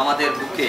আমাদের বুকে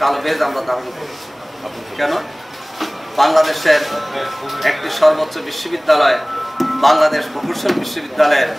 কালো বেজ আমরা করেছি। কেন? বাংলাদেশের একটি সর্বোচ্চ বিশ্ববিদ্যালয়, বাংলাদেশ প্রকৌশল বিশ্ববিদ্যালয়ের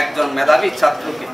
একজন মেধাবী ছাত্রকে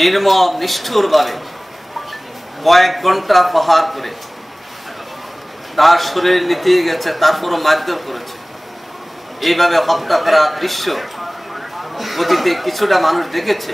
নির্মম নিষ্ঠুরভাবে কয়েক ঘণ্টা প্রহার করে তার শরীর নিতে গেছে, তারপরও মারধর করেছে। এইভাবে হত্যা করা দৃশ্য অতীতে কিছুটা মানুষ দেখেছে,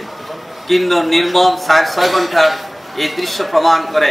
কিন্তু নির্মম সাড়ে ছয় ঘণ্টার এই দৃশ্য প্রমাণ করে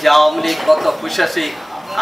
যে আওয়ামী লীগ কত পৈশাসিক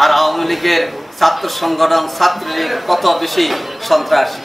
আর আওয়ামী লীগের ছাত্র সংগঠন, ছাত্রলীগ কত বেশি সন্ত্রাসী।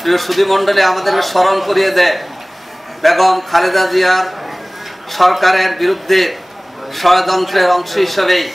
প্রিয় সুধী মণ্ডলী আমাদেরকে স্মরণ করিয়ে দেয় বেগম খালেদা জিয়ার সরকারের বিরুদ্ধে ষড়যন্ত্রের অংশ হিসেবেই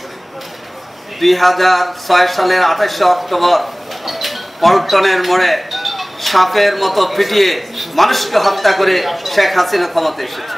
দুই হাজার ছয় সালের আঠাশে অক্টোবর পল্টনের মোড়ে সাপের মতো পিটিয়ে মানুষকে হত্যা করে শেখ হাসিনা ক্ষমতা এসেছে।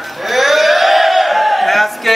আজকে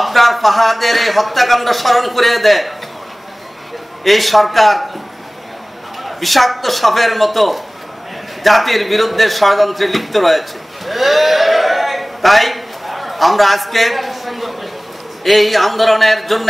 আপনার ফাহাদের এই হত্যাকাণ্ড স্মরণ করে দেয়। এই সরকার বিষাক্ত সাপের মতো জাতির বিরুদ্ধে ষড়যন্ত্রে লিপ্ত রয়েছে। তাই আমরা আজকে এই আন্দোলনের জন্য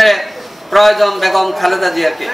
প্রয়োজন বেগম খালেদা জিয়াকে।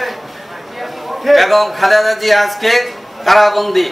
বেগম খালেদা জিয়া আজকে কারাবন্দি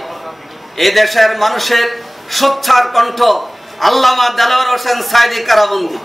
এই দেশের মানুষের সোচ্ছার কণ্ঠ আল্লামা দেলোয়ার হোসেন সাইদি কারাবন্দি।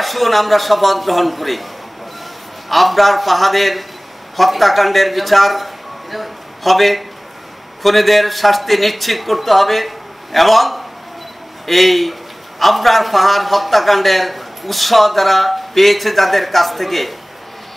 আসুন আমরা শপথ গ্রহণ করি। আবরার পাহাদের হত্যাকাণ্ডের বিচার হবে, খুনিদের শাস্তি নিশ্চিত করতে হবে এবং এই আবরার পাহাড় হত্যাকাণ্ডের উৎস যারা পেয়েছে যাদের কাছ থেকে,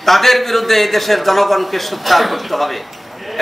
তাদের বিরুদ্ধে এই দেশের জনগণকে সোচ্চার করতে হবে।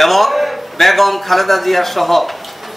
এবং বেগম খালেদা জিয়া সহ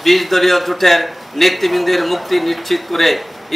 বিশ দলীয় জোটের নেতৃবৃন্দের মুক্তি নিশ্চিত করে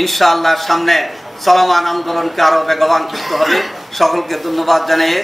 ইনশাআল্লাহ সামনে চলমান আন্দোলনকে আরও বেগবান করতে হবে। সকলকে ধন্যবাদ জানিয়ে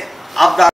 আবদার